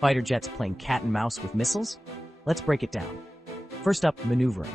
Fighter jets playing cat and mouse with missiles? Let's break it down. First up, maneuvering.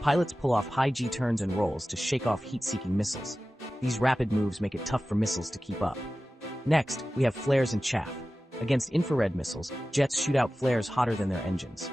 Pilots pull off high G turns and rolls to shake off heat-seeking missiles. These rapid moves make it tough for missiles to keep up. Next, we have flares and chaff. Against infrared missiles, jets shoot out flares hotter than their engines.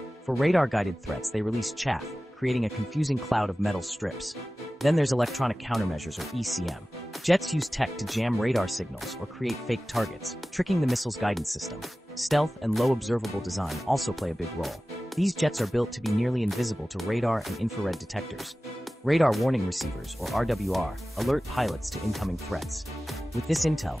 For radar-guided threats, they release chaff, creating a confusing cloud of metal strips. Then there's electronic countermeasures, or ECM. Jets use tech to jam radar signals or create fake targets, tricking the missile's guidance system. Stealth and low observable design also play a big role. These jets are built to be nearly invisible to radar and infrared detectors. Radar warning receivers, or RWR, alert pilots to incoming threats. With this intel,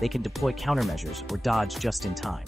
they can deploy countermeasures or dodge just in time.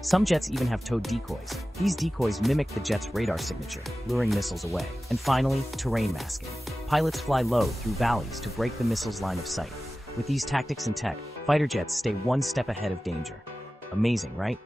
Some jets even have towed decoys. These decoys mimic the jet's radar signature, luring missiles away. And finally, terrain masking. Pilots fly low through valleys to break the missile's line of sight. With these tactics and tech, fighter jets stay one step ahead of danger. Amazing, right?